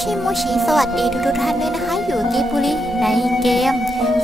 ชิโมชิสวัสดีทุกทุกท่านด้วยนะคะ อยู่กิบุริในเกม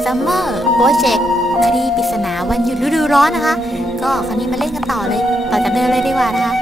Summer Project คดีปริศนาวันหยุดฤดูร้อนนะคะ ก็คราวนี้มาเล่นกันต่อเลย ต่อจากเดิมเลยดีกว่านะคะ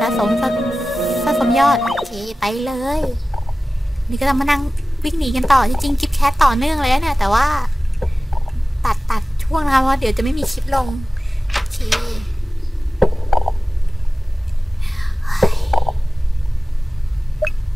สะสมสะสะสมยอด โอเค ไปเลย นี่ก็ต้องมานั่งวิ่งหนีกันต่อจริงๆคลิปแคสต่อเนื่องเลยนะเนี่ย แต่ว่า ตัดตัดช่วงนะคะเพราะเดี๋ยวจะไม่มีคลิปลง โอเค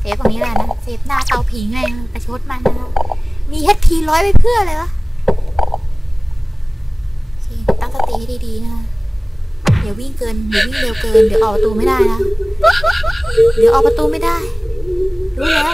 เซฟตรงนี้แหละนะเซฟหน้าเตาผิงไงประชดมันนะคะมีเฮดพีร้อยไปเพื่ออะไรวะตั้งสติให้ดีๆนะคะเดี๋ยววิ่งเกินเดี๋ยววิ่งเร็วเกิน เดี๋ยวออกประตูไม่ได้นะ เดี๋ยวออกประตูไม่ได้ รู้แล้ว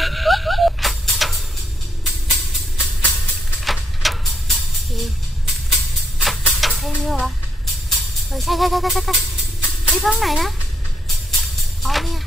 โอเคใช่ไหมวะเออใช่ใช่ใช่ใช่ใช่ไอ้ตรงไหนนะ อ๋อเนี่ย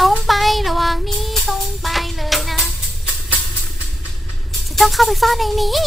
ตรงไประหว่างนี้ตรงไปเลยนะจะต้องเข้าไปซ่อนในนี้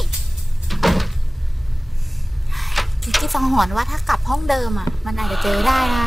จิกกี้สังหรณ์ว่าถ้ากลับห้องเดิมอะ มันอาจจะเจอได้นะ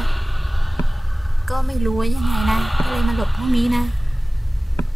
ก็ไม่รู้ยังไงนะก็เลยมาหลบห้องนี้นะ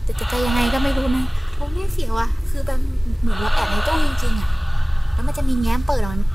แต่จะจะยังไงก็ไม่รู้นะโอ้เนี่เสียวอะ คือแบบเหมือนเราแอบในตู้จริงๆอะแล้วมันจะมีแง้มเปิดออกมา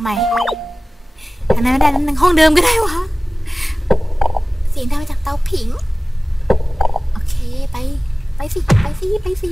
เอาใหม่อันนั้นไม่ได้นั้นในห้องเดิมก็ได้วะเสียงไดังมาจากเตาผิง โอเคไป ไปสิ ไปสิ ไปสิ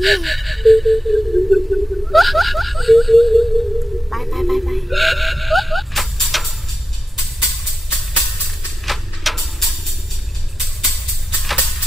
ไปไปไปไป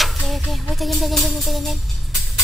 โอเคโอเคโอ้ยใจเย็นใจเย็นใจเย็นใจเย็น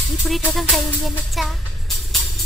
พี่ปุริเธอต้องใจเย็นๆนะจ๊ะ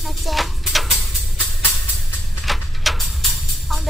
นะจ๊ะ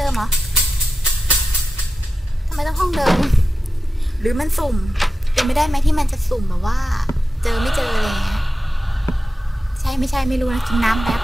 เดิมเหรอทำไมต้องห้องเดิม หรือมันสุ่มเป็นไม่ได้ไหมที่มันจะสุ่มแบบว่า เจอไม่เจออะไรอย่างเงี้ย ใช่ไม่ใช่ไม่รู้นะกินน้ำแป๊บ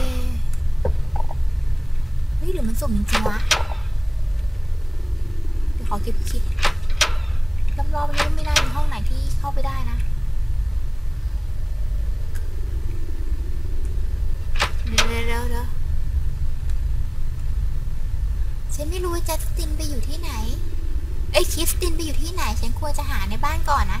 ฉันควรจะหาในบ้านก่อนนะ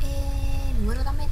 เอหรือว่าเราต้องไป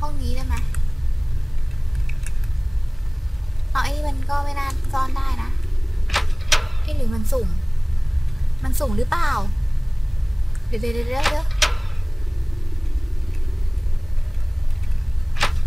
ห้องนี้ได้ไหมเอาไอ้นี่มันก็ไม่น่าซ่อนได้นะเอ้หรือมันสุ่ม มันสุ่มหรือเปล่า เดี๋ยวเดี๋ยวเดี๋ยวเดี๋ยว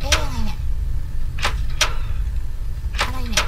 เอ๊ะยังไงเนี่ย อะไรเนี่ย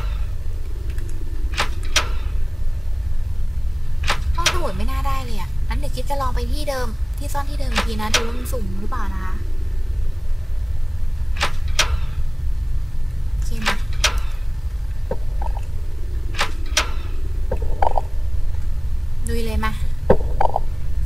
ห้องสมุดไม่น่าได้เลยอะงั้นเดี๋ยวคิด จะลองไปที่เดิมที่ซ่อนที่เดิมอีกทีนะดูว่ามันสุ่มหรือเปล่านะคะโอเคมาลุยเลยมา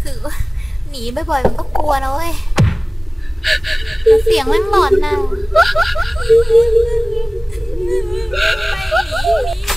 คือหนีบ่อยๆมันก็กลัวนะเว้ยแต่เสียงแม่งหลอนน่ะนี่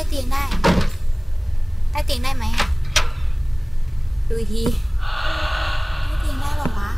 เข้าไปใต้เตียงได้ใต้เตียงได้ไหมอะดูอีกทีใต้เตียงได้หรอวะ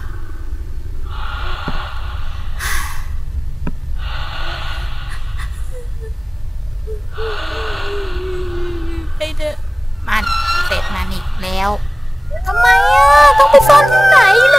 ไอเดอมันเสร็จมันอีกแล้วทำไมอะต้องไปซ่อนที่ไหนเหร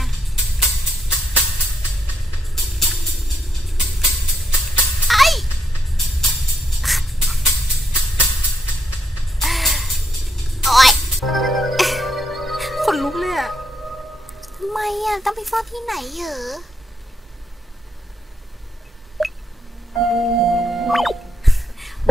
อะไอ้โอ๊ยคนลุกเลยอะทำไมอะต้องไปซ่อนที่ไหนเหรอ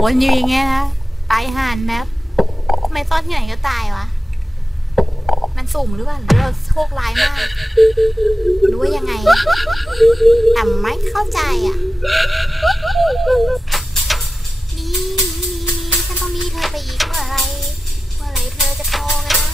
วนอยู่อย่างเงี้ยนะตายห่านแมปทำไมซ่อนที่ไหนก็ตายวะ มันสุ่มหรือเปล่าหรือเราโชคร้ายมาก หรือว่ายังไงแต่ไม่เข้าใจอะ นี่ฉันต้องมีเธอไปอีกเมื่อไร เมื่อไรเธอจะพอกันนะ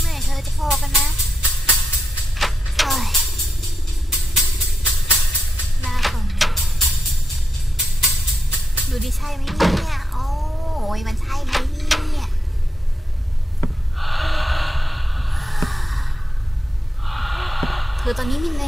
เมื่อไรเธอจะพอกันนะ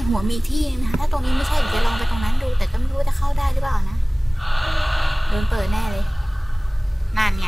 หัวมีที่นะคะถ้าตรงนี้ไม่ใช่เดี๋ยวจะลองไปตรงนั้นดู แต่ก็ไม่รู้ว่าจะเข้าได้หรือเปล่านะโดนเปิดแน่เลยนั่นไง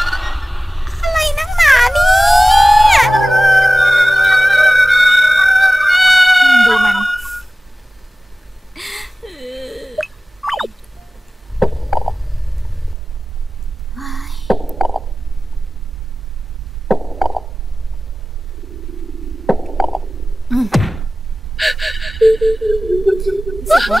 สึกว่า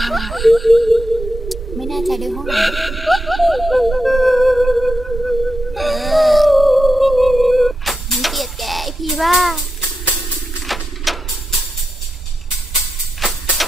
ไม่แน่ใจด้วยห้องไหนเออมีเกลียดแกไอพีบ้า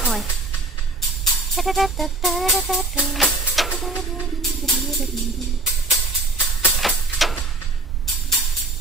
โอ้ย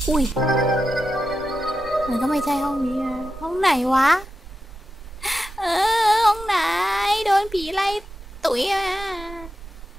อุ้ยมันก็ไม่ใช่ห้องนี้อะห้องไหนวะ เออ ห้องไหน โดน ผีไล่ตุ๋ยมา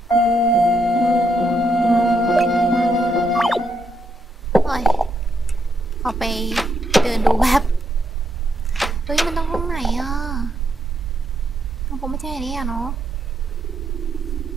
โอ้ยออกไปเดินดูแบบเฮ้ย มันต้องห้องไหนอะมันคงไม่ใช่อันนี้อะเนาะ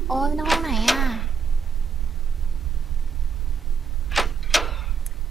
โอ้ยมันต้องห้องไหนอะ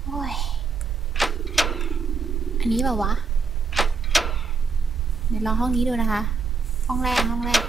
โอ้ย อันนี้แบบวะ เดี๋ยวลองห้องนี้ดูนะคะ ห้องแรกห้องแรก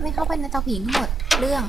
ไม่เข้าไปในเตาผิงหมดเรื่อง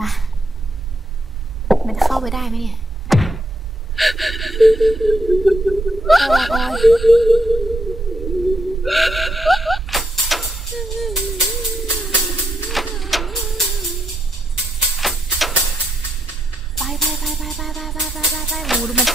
มา มันเข้าไปได้ไหมเนี่ยโอ้ย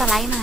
ไลด์มา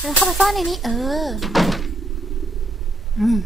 เดินเข้าไปซ่อนในนี้ เออ อืม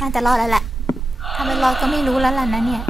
น่าจะรอดแล้วแหละถ้าไม่รอดก็ไม่รู้แล้วล่ะนะเนี่ย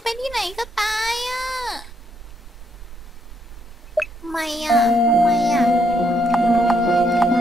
ไปที่ไหนก็ตายอะทำไมอะทำไมอะ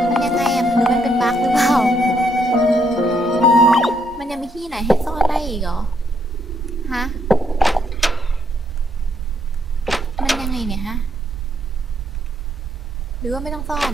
มันยังไงอะหรือมันเป็นบั๊กหรือเปล่า มันยังมีที่ไหนให้ซ่อนได้อีกเหรอ ฮะ มันยังไงเนี่ยฮะ หรือว่าไม่ต้องซ่อน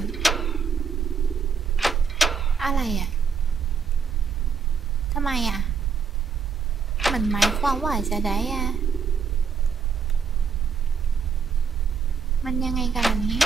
อะไรอะ่ะทำไมอะ่ะ มันหมายความว่าจะได้อะมันยังไงกันนี้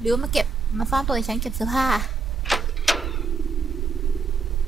หรือมาเก็บมาซ่อนตัวฉันเก็บเสื้อผ้า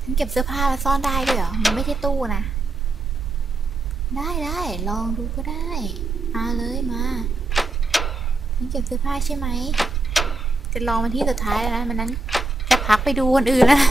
ฉันเก็บเสื้อผ้าแล้วซ่อนได้ด้วยเหรอ มันไม่ใช่ตู้นะ ได้ได้ลองดูก็ได้ มาเลยมามันเก็บเสื้อผ้าใช่ไหม จะลองมันที่สุดท้ายแล้วนะมันนั้น จะพักไปดูคนอื่นแล้วนะ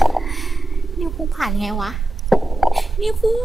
นิวคุงผ่านยังไงวะนิวคุง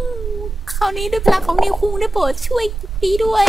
คราวนี้ด้วยพลังของนิวคุงได้โปรดช่วยปีด้วย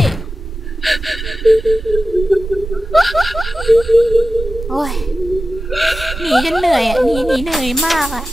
โอ้ยหนีจนเหนื่อยอะหนีหนีเหนื่อยมากอะ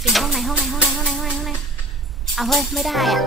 อยู่ห้องไหนห้องไหนห้องไหนห้องไหนห้องไหนห้องไหนเอาเฮ้ยไม่ได้อะ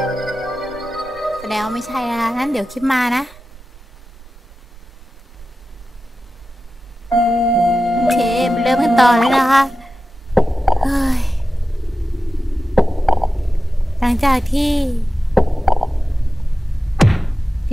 แสดงว่าไม่ใช่นะงั้นเดี๋ยวคลิปมานะโอเคเริ่มกันต่อเลยนะคะเฮ้ยหลังจากที่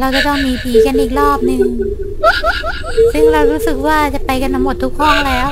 เราจะต้องหนีผีกันอีกรอบหนึ่งซึ่งเรารู้สึกว่าจะไปกันหมดทุกห้องแล้ว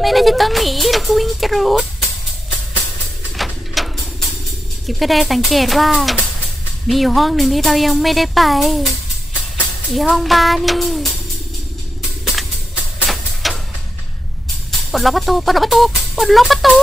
ไม่น่าจะต้องหนีแต่กูวิ่งจะรูด กิฟก็ได้สังเกตว่า มีอยู่ห้องหนึ่งที่เรายังไม่ได้ไป อีห้องบ้านนี่ปลดล็อกประตูปลดล็อกประตูปลดล็อกประตู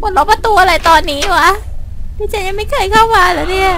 ปลดล็อกประตูอะไรตอนนี้วะพี่เจนยังไม่เคยเข้ามาเหรอเนี่ย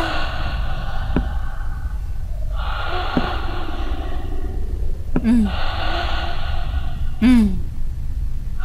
อืมอืม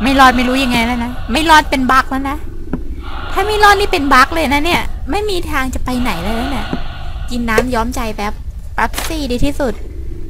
ไม่รอดไม่รู้ยังไงแล้วนะ ไม่รอดเป็นบักแล้วนะ ถ้าไม่รอดนี่เป็นบั๊กเลยนะเนี่ย ไม่มีทางจะไปไหนเลยนะเนี่ยกินน้ำย้อมใจแป๊บแป๊บซี่ดีที่สุด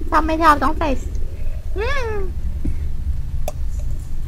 ถ้าไม่ชอบต้องใส่อืม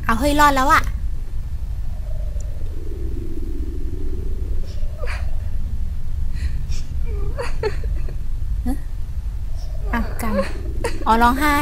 เอาเฮ้ยรอดแล้วอะฮะอะกันอ๋อร้องไห้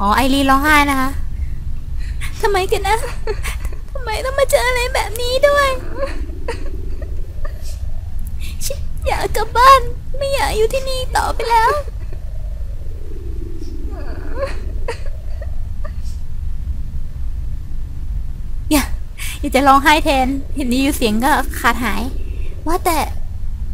อ๋อไอรีนร้องไห้นะคะทำไมกันนะทำไม ต้องมาเจออะไรแบบนี้ด้วยฉันอยากกลับบ้าน ไม่อยากอยู่ที่นี่ต่อไปแล้ว อย่าอยากจะร้องไห้แทน เห็นนี้อยู่เสียงก็ขาดหาย ว่าแต่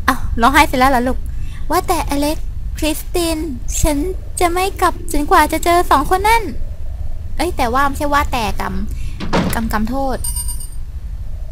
อ้าวร้องไห้เสร็จแล้วเหรอลูก ว่าแต่อเล็กคริสติน ฉันจะไม่กลับจนกว่าจะเจอสองคนนั่น เอ้ยแต่ว่าไม่ใช่ว่าแต่กรรมกรรมกรรมโทษ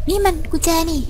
นี่มันกุญแจนี่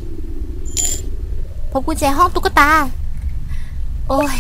พบกุญแจห้องตุ๊กตา โอ้ย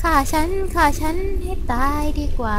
ฆ่าฉันฆ่าฉันให้ตายดีกว่า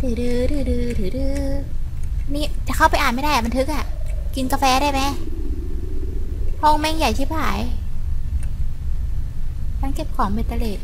ดื้อดื้อดื้อดื้อดื้อดื้อนี่จะเข้าไปอ่านไม่ได้บันทึกอะกินกาแฟได้ไหมห้องแม่งใหญ่ชิบหายทั้งเก็บของเบตเตอร์เลด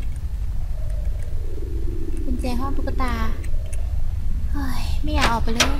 กุญแจห้องตุ๊กตา เฮ้ย ไม่อยากออกไปเลย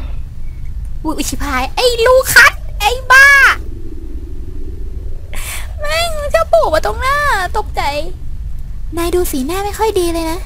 อุ้ยชิบหาย ไอ้ลูคัดไอ้บ้า แม่งจะโผล่มาตรงหน้า ตกใจ นายดูสีหน้าไม่ค่อยดีเลยนะ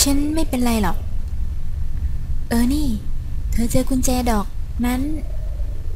ฉันไม่เป็นไรหรอก เออนี่ เธอเจอกุญแจดอกนั้น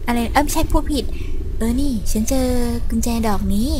อะไร เออไม่ใช่พูดผิด เออนี่ ฉันเจอกุญแจดอกนี้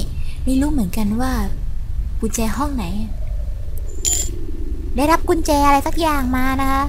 ไม่รู้เหมือนกันว่ากุญแจห้องไหน ได้รับกุญแจอะไรสักอย่างมานะคะ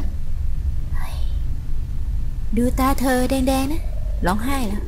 ดูตาเธอแดงๆนะ ร้องไห้แล้ว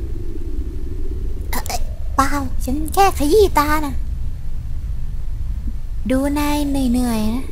เอ่อเอ่อเปล่า ฉันแค่ขยี้ตานะดูนายเหนื่อยๆนะ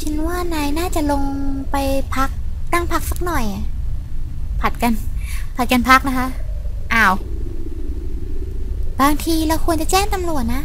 ฉันว่านายน่าจะลงไปพักนั่งพักสักหน่อยอะผัดกัน ผัดกันพักนะคะ อ้าว บางทีเราควรจะแจ้งตำรวจนะ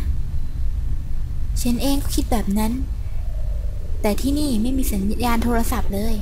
ฉันเองก็คิดแบบนั้น แต่ที่นี่ไม่มีสัญญาณโทรศัพท์เลย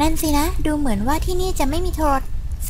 นั่นสินะ ดูเหมือนว่าที่นี่จะไม่มีโทร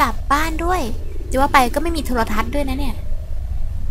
ศัพท์บ้านด้วย จะว่าไปก็ไม่มีโทรทัศน์ด้วยนะเนี่ย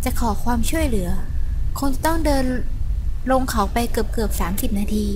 จะขอความช่วยเหลือ คงจะต้องเดินลงเขาไปเกือบเกือบสามสิบนาที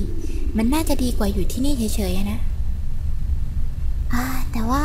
มันน่าจะดีกว่าอยู่ที่นี่เฉยๆนะอ่าแต่ว่า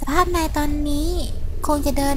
สภาพนายตอนนี้คงจะเดิน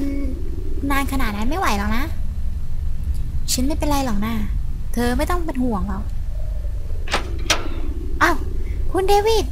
นานขนาดนั้นไม่ไหวหรอกนะ ฉันไม่เป็นไรหรอกนะเธอไม่ต้องเป็นห่วงหรอกอ้าวคุณเดวิด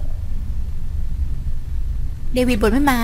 เดวิดบทไม่มา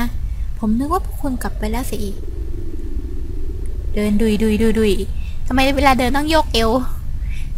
ผมนึกว่าพวกคุณกลับไปแล้วสิเดินดุยดุยดุยดุยทำไมเวลาเดินต้องโยกเอว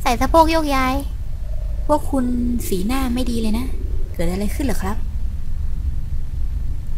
ใส่สะโพกโยกย้าย พวกคุณสีหน้าไม่ดีเลยนะ เกิดอะไรขึ้นเหรอครับ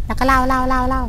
แล้วก็เล่าเล่าเล่าเล่า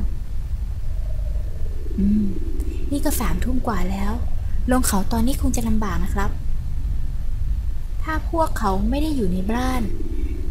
อืม นี่ก็สามทุ่มกว่าแล้ว ลงเขาตอนนี้คงจะลำบากนะครับ ถ้าพวกเขาไม่ได้อยู่ในบ้าน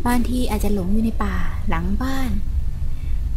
บางทีอาจจะหลงอยู่ในป่าหลังบ้าน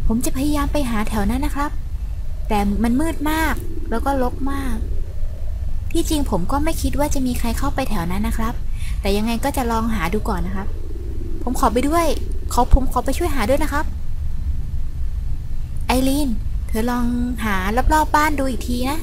ผมจะพยายามไปหาแถวนั้นนะครับ แต่มันมืดมากแล้วก็รกมาก ที่จริงผมก็ไม่คิดว่าจะมีใครเข้าไปแถวนั้นนะครับ แต่ยังไงก็จะลองหาดูก่อนนะครับ ผมขอไปด้วยขอผมขอไปช่วยหาด้วยนะครับ ไอรีนเธอลองหารอบๆบบ้านดูอีกทีนะ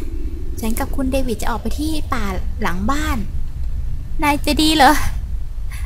ฉันกับคุณเดวิดจะออกไปที่ป่าหลังบ้าน นายจะดีเหรอ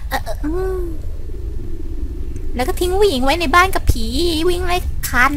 เออแล้วก็ทิ้งผู้หญิงไว้ในบ้านกับผีวิ่งไล่ คัน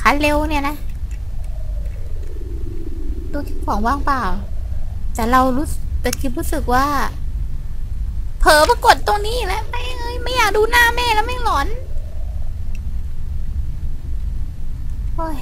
คันเร็วเนี่ยนะตู้เก็บของว่างเปล่า แต่เรารู้สึกแต่คิดรู้สึกว่า เผลอปรากฏตรงนี้แล้วไม่เอ้ยไม่อยากดูหน้าแม่แล้วไม่หลอนโอ้ย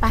ไป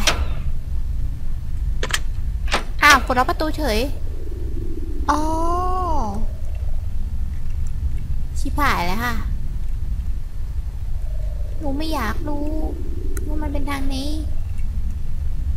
อ้าวกดล็อกประตูเฉย อ๋อ ชิบหายแล้วค่ะ หนูไม่อยากรู้ว่ามันเป็นทางนี้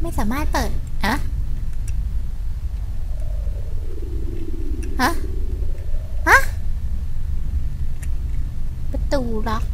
ไม่สามารถเปิดฮะฮะฮะประตูล็อก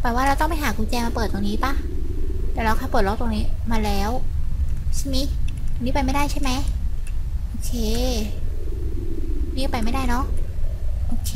แปลว่าเราต้องไปหากุญแจมาเปิดตรงนี้ปะแต่เราแค่เปิดล็อกตรงนี้มาแล้วใช่ไหมตรงนี้ไปไม่ได้ใช่ไหมโอเค นี่ไปไม่ได้เนาะโอเค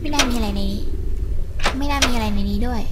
ไม่น่ามีอะไรในนี้ ไม่น่ามีอะไรในนี้ด้วย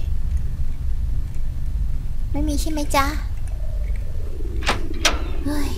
ไม่มีใช่ไหมจ๊ะเฮ้ย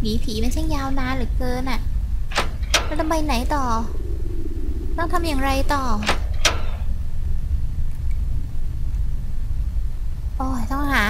หนีผีมันช่างยาวนานเหลือเกินอะแล้วจะไปไหนต่อ ต้องทำอย่างไรต่อ โอ้ยต้องหา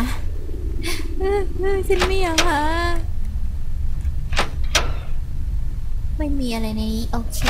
ฉันไม่อยากหาไม่มีอะไรในนี้ โอเค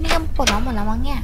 นี่ก็ปลดล็อกหมดแล้วมั้งเนี่ย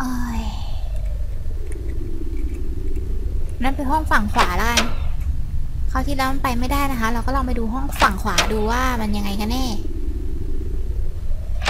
โอ้ย นั่นเป็น ห้องฝั่งขวาแล้วกันคราวที่แล้วมันไปไม่ได้นะคะ เราก็ลองไปดูห้องฝั่งขวาดูว่ามันยังไงกันแน่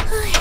เฮ้ย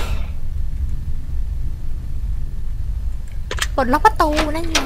ปดล็อกประตูนั่นไง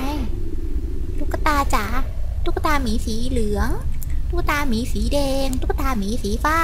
ตุ๊กตาจ๋าตุ๊กตาหมีสีเหลืองตุ๊กตาหมีสีแดงตุ๊กตาหมีสีฟ้า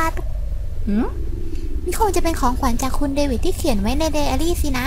หืมนี่คงจะเป็นของขวัญจากคุณเดวิดที่เขียนไว้ในไดอารี่สินะ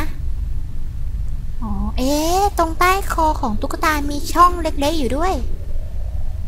เอ๊ะ ตรงใต้คอของตุ๊กตา มีช่องเล็กๆอยู่ด้วย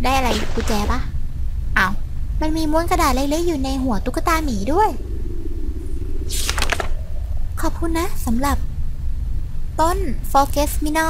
ได้อะไรกุญแจปะอ้าว มันมีม้วนกระดาษเล็กๆอยู่ในหัวตุ๊กตาหมีด้วย ขอบคุณนะสำหรับ ต้น Focus m i n o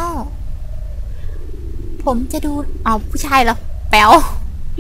ผมจะดู เอาผู้ชายเหรอ แป๋ว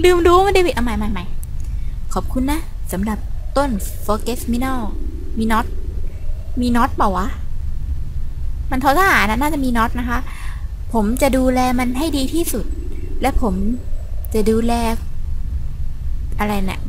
ลืมดูมันเดวิดเอาใหม่ใหม่ใหม่ขอบคุณนะสำหรับต้น Focus m i n o มีน็อต มีน็อตเปล่าวะ มันทอทหารนะน่าจะมีน็อตนะคะ ผมจะดูแลมันให้ดีที่สุด และผมจะดูแล อะไรเนะี่ย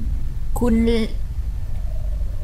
คุณ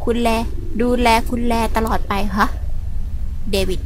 คุณแล ดูแลคุณแลตลอดไปฮะเดวิด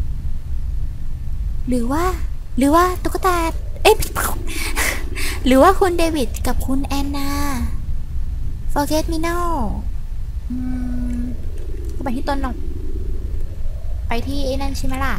หรือว่า หรือว่าตุ๊กตา เอ๊ะหรือว่าคุณเดวิดกับคุณแอนนา forget me now อืมก็ไปที่ต้นหรอกไปที่ไอ้นั่นใช่ไหมล่ะ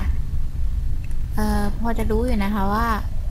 เอ่อพอจะรู้อยู่นะคะว่า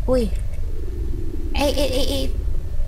อุ้ยเอ้เอ้เอ้เอ้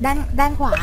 ด้านด้านขวา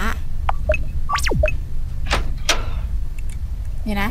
เดี๋ยวนะ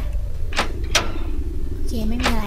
โอเค ไม่มีอะไร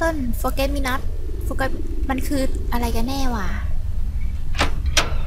ต้น forget me not forget มันคืออะไรกันแน่วะ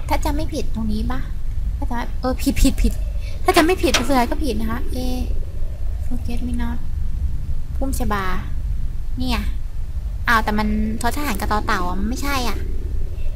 ถ้าจำไม่ผิดตรงนี้ปะถ้าจำเออผิดผิดผิด ถ้าจำไม่ผิดเสุดท้ายก็ผิดนะคะ เอ forget me not พุ่มชบา เนี่ยเอาแต่มันทอทหารกับต่อเต่ามันไม่ใช่อะ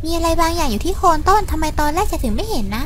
มีอะไรบางอย่างอยู่ที่โคนต้นทำไมตอนแรกจะถึงไม่เห็นนะ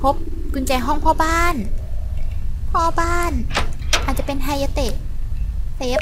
พบกุญแจห้องพ่อบ้าน พ่อบ้าน อาจจะเป็นไฮยเตะเซฟ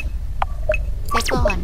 เซฟก่อน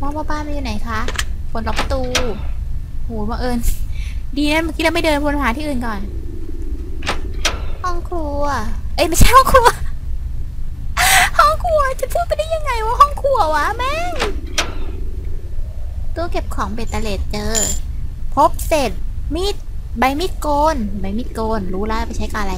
ห้องพ่อบ้านมันอยู่ไหนคะบนล็อกประตูโหมาเอิญดีนะเมื่อกี้เราไม่เดินวนหาที่อื่นก่อน ห้องครัว เอ้ยไม่ใช่ห้องครัว ห้องครัวจะพูดไปได้ยังไงว่าห้องครัววะแม่งตู้เก็บของเบตเตเลตเจอ พบเศษมีดใบมีดโกนใบมีดโกน รู้แล้วไปใช้กับอะไร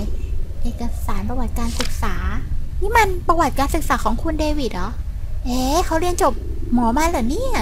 เอกสารประวัติการศึกษา นี่มันประวัติการศึกษาของคุณเดวิดเหรอ เอ๊ะเขาเรียนจบหมอมาเหรอเนี่ย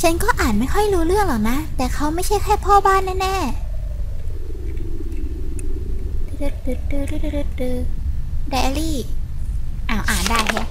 ฉันก็อ่านไม่ค่อยรู้เรื่องหรอกนะ แต่เขาไม่ใช่แค่พ่อบ้านแน่ๆ ไดอารี่อ้าวอ่านได้แฮะ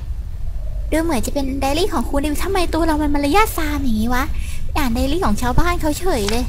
ดูเหมือนจะเป็นไดอารี่ของคุณดิทำไมตัวเรามันมารยาทซามอย่างนี้วะ อ่านไดอารี่ของชาวบ้านเขาเฉยเลย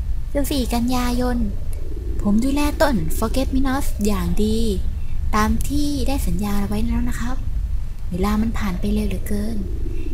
14กันยายน ผมดูแลต้น Forget Me Not อย่างดี ตามที่ได้สัญญาไว้แล้วนะครับ เวลามันผ่านไปเร็วเหลือเกิน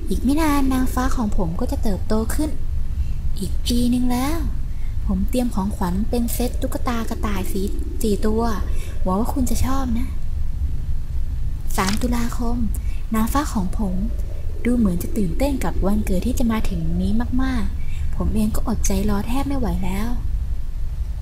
อีกไม่นานนางฟ้าของผมก็จะเติบโตขึ้น อีกปีหนึ่งแล้ว ผมเตรียมของขวัญเป็นเซตตุ๊กตากระต่ายสีสี่ตัวหวังว่าคุณจะชอบนะ 3 ตุลาคม นางฟ้าของผม ดูเหมือนจะตื่นเต้นกับวันเกิดที่จะมาถึงนี้มากๆ ผมเองก็อดใจรอแทบไม่ไหวแล้ว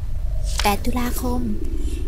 8 ตุลาคม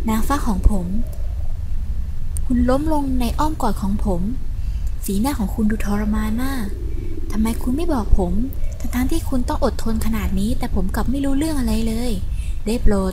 นางฟ้าของผม คุณล้มลงในอ้อมกอดของผม สีหน้าของคุณดูทรมานมากทำไมคุณไม่บอกผม ทั้งๆที่คุณต้องอดทนขนาดนี้แต่ผมกลับไม่รู้เรื่องอะไรเลย ได้โปรด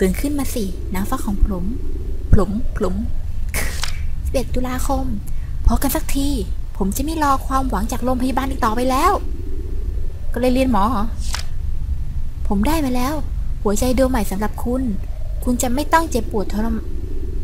ตื่นขึ้นมาสินางฟ้าของผมผลุมผลุม11ตุลาคม พอกันสักที ผมจะไม่รอความหวังจากโรงพยาบาลอีกต่อไปแล้ว ก็เลยเรียนหมอเหรอ ผมได้มาแล้ว หัวใจดวงใหม่สำหรับคุณ คุณจะไม่ต้องเจ็บปวดทรม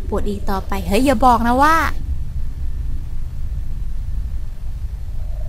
ปวดอีกต่อไป เฮ้ยอย่าบอกนะว่า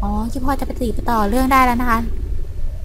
อ๋อที่พ่อจะไปติดต่อเรื่องได้แล้วนะคะ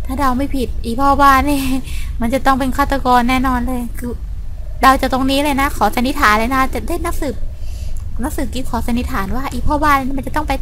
ถ้าเดาไม่ผิด อีพ่อบ้านนี่มันจะต้องเป็นฆาตกรแน่นอนเลย คือเดาจะตรงนี้เลยนะ ขอสันนิษฐานเลยนะจะได้นักสืบนักสืบกิ๊ฟขอสันนิษฐานว่า อีพ่อบ้านมันจะต้องไป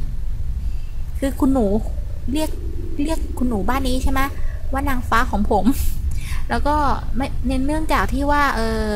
คือคุณหนูเรียกเรียกคุณหนูบ้านนี้ใช่ไหมว่านางฟ้าของผม แล้วก็ไม่เนื่องจากที่ว่า เออ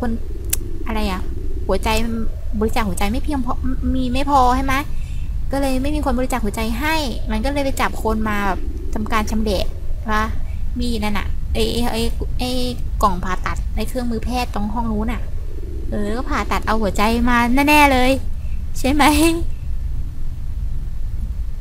คนอะไรอะหัวใจบริจาคหัวใจไม่เพียงพอมีไม่พอใช่ไหม ก็เลยไม่มีคนบริจาคหัวใจให้ มันก็เลยไปจับคนมาแบบทำการชำเละว่ามีนั่นอะไอไอไอกล่องผ่าตัดในเครื่องมือแพทย์ตรงห้องนู้นอะเออก็ผ่าตัดเอาหัวใจมาแน่ๆเลย ใช่ไหม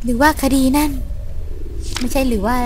หรือว่าคดีนั่น ไม่ใช่หรือว่า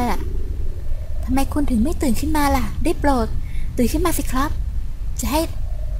ทำไมคุณถึงไม่ตื่นขึ้นมาล่ะ ได้โปรด ตื่นขึ้นมาสิครับ จะให้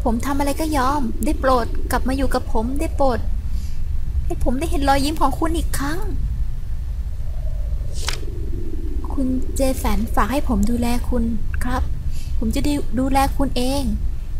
ผมทำอะไรก็ยอม ได้โปรดกลับมาอยู่กับผมได้โปรด ให้ผมได้เห็นรอยยิ้มของคุณอีกครั้ง คุณเจสันฝากให้ผมดูแลคุณครับ ผมจะดูแลคุณเอง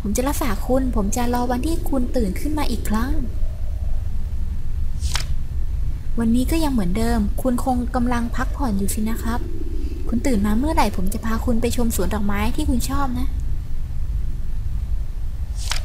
ผมจะรักษาคุณ ผมจะรอวันที่คุณตื่นขึ้นมาอีกครั้ง วันนี้ก็ยังเหมือนเดิม คุณคงกำลังพักผ่อนอยู่สินะครับ คุณตื่นมาเมื่อไหร่ผมจะพาคุณไปชมสวนดอกไม้ที่คุณชอบนะ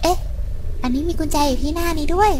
เอ๊ะ อันนี้มีกุญแจอยู่ที่หน้านี้ด้วย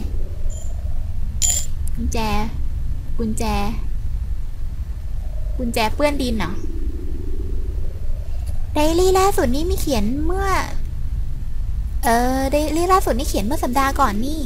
กุญแจ กุญแจ กุญแจเปื้อนดินเหรอไดอารี่ล่าสุดนี้มีเขียนเมื่อ เออไดอารี่ล่าสุดนี่เขียนเมื่อสัปดาห์ก่อนนี่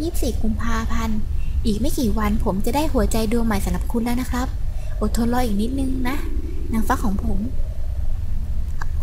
ยี่สิบสี่กุมภาพันธ์ อีกไม่กี่วันผมจะได้หัวใจดวงใหม่สำหรับคุณแล้วนะครับ อดทนรออีกนิดนึงนะ นางฟ้าของผม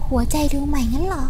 หัวใจดวงใหม่งั้นเหรอ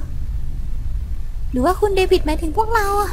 หรือว่าคุณเดวิดหมายถึงพวกเราอะ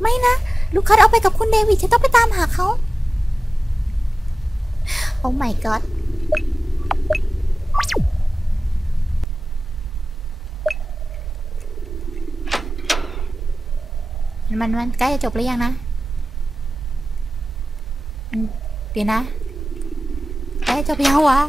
ไม่นะ ลูกคัดเอาไปกับคุณเดวิดจะต้องไปตามหาเขาโอ้ my god มันมันใกล้จะจบหรือยังนะ เดี๋ยวนะ ใกล้จะจบยังวะ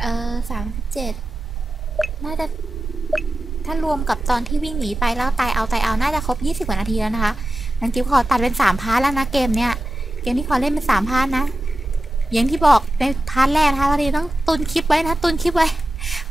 เออสามสิบเจ็ดน่าจะ ถ้ารวมกับตอนที่วิ่งหนีไปแล้วตายเอาตายเอาน่าจะครบ 20 กว่านาทีแล้วนะคะนังกิฟขอตัดเป็น3พาร์ทแล้วนะเกมเนี้ยเกมที่ขอเล่นเป็น3พาร์ทนะ อย่างที่บอกในพาร์ทแรกนะคะพอดีต้องตุนคลิปไว้นะตุนคลิปไว้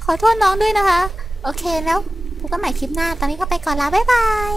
ขอโทษน้องด้วยนะคะ โอเคแล้วพบกันใหม่คลิปหน้า ตอนนี้ก็ไปก่อนแล้วบ๊ายบาย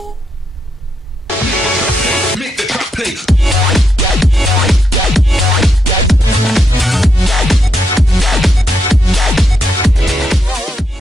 Make the drop play.